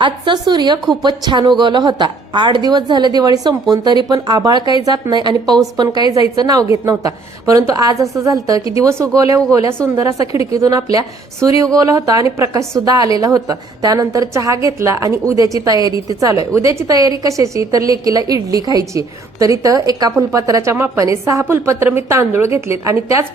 आजचा सूर्य खूपच छान उगवला होता. आठ दिवस झाले दिवाळी संपून तरी पण आभाळ काही जात नाही आणि पाऊस पण काही जायचं नाव घेत नव्हता. परंतु आज असं झालं की दिवस उगवल्या उगवल्या सुंदर असा खिडकीतून आपल्या सूर्य उगवला होता आणि प्रकाश सुद्धा आलेला होता. त्यानंतर चहा घेतला आणि उद्याची तयारी ती चालू आहे. उद्याची तयारी कशाची? तर लेकीला इडली खायची. तर इथं एका फुलपात्राच्या मापाने सहा फुलपात्र मी तांदूळ घेतलेत आणि त्याच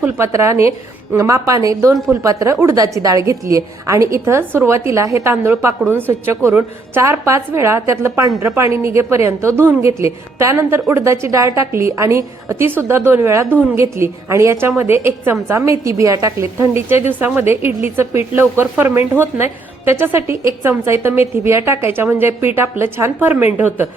फुलपात्राने मापाने दोन फुलपात्र उडदाची डाळ घेतली आहे आणि इथं सुरुवातीला हे तांदूळ पाकडून स्वच्छ करून चार पाच वेळा त्यातलं पांढरं पाणी निघेपर्यंत धुवून घेतले. त्यानंतर उडदाची डाळ टाकली आणि ती सुद्धा दोन वेळा धुवून घेतली. आणि याच्यामध्ये एक चमचा मेथी बिया टाकली थंडीच्या दिवसामध्ये इडलीचं पीठ लवकर फर्मेंट होत नाही. त्याच्यासाठी एक चमचा इथं मेथी बिया टाकायच्या. म्हणजे पीठ आपलं छान फर्मेंट होतं.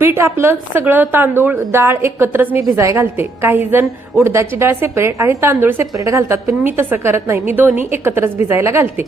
पीठ आपलं सगळं तांदूळ डाळ एकत्रच मी भिजाय घालते. काही जण उडदाची डाळ सेपरेट आणि तांदूळ सेपरेट घालतात पण मी तसं करत नाही. मी दोन्ही एकत्रच भिजायला घालते.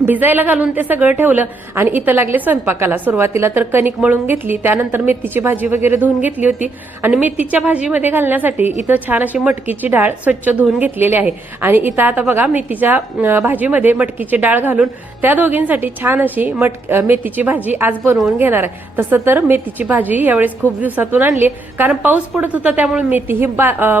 भिजायला घालून ते सगळं ठेवलं आणि इथं लागले स्वयंपाकाला. सुरुवातीला तर कणिक मळून घेतली त्यानंतर मेथीची भाजी वगैरे धुवून घेतली होती. आणि मेथीच्या भाजीमध्ये घालण्यासाठी इथं छान अशी मटकीची डाळ स्वच्छ धुवून घेतलेली आहे. आणि इथं आता बघा मेथीच्या भाजीमध्ये मटकीची डाळ घालून त्या दोघींसाठी छान अशी मट मेथीची भाजी आज बनवून घेणार आहे. तसं तर मेथीची भाजी यावेळेस खूप दिवसातून आणली कारण पाऊस पडत होता त्यामुळे मेथी ही बा-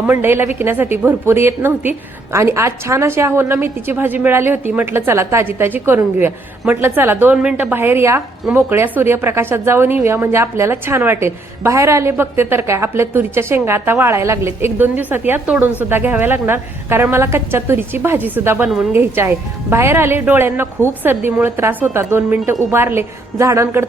मंडईला विकण्यासाठी भरपूर येत नव्हती. आणि आज छान अशी आहोंना मेथीची भाजी मिळाली होती. म्हटलं चला ताजी ताजी करून घेऊया. म्हटलं चला दोन मिनिटं बाहेर या. मोकळ्या सूर्यप्रकाशात जाऊन येऊया. म्हणजे आपल्याला छान वाटेल. बाहेर आले बघते तर काय आपल्या तुरीच्या शेंगा आता वाळायला लागलेत. एक दोन दिवसात या तोडून सुद्धा घ्याव्या लागणार. कारण मला कच्च्या तुरीची भाजी सुद्धा बनवून घ्यायची आहे. बाहेर आले डोळ्यांना खूप सर्दीमुळे त्रास होता. दोन मिनिटं उभारले. झाडांकडे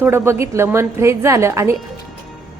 थोडं बघितलं. मन फ्रेश झालं आणि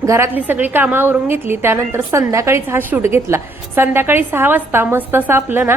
घरातली सगळी कामावरून घेतली. त्यानंतर संध्याकाळीच हा शूट घेतला. संध्याकाळी सहा वाजता मस्त असं आपलं ना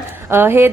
हे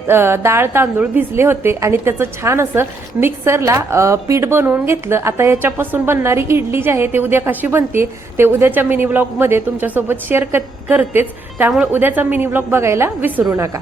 डाळ तांदूळ भिजले होते आणि त्याचं छान असं मिक्सरला पीठ बनवून घेतलं. आता याच्यापासून बनणारी इडली जी आहे ते उद्या कशी बनते ते उद्याच्या मिनी ब्लॉगमध्ये तुमच्यासोबत शेअर करतेच. त्यामुळे उद्याचा मिनी ब्लॉग बघायला विसरू नका.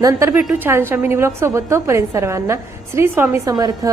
नंतर भेटू छानशा मिनी ब्लॉग सोबत तोपर्यंत सर्वांना श्री स्वामी समर्थ.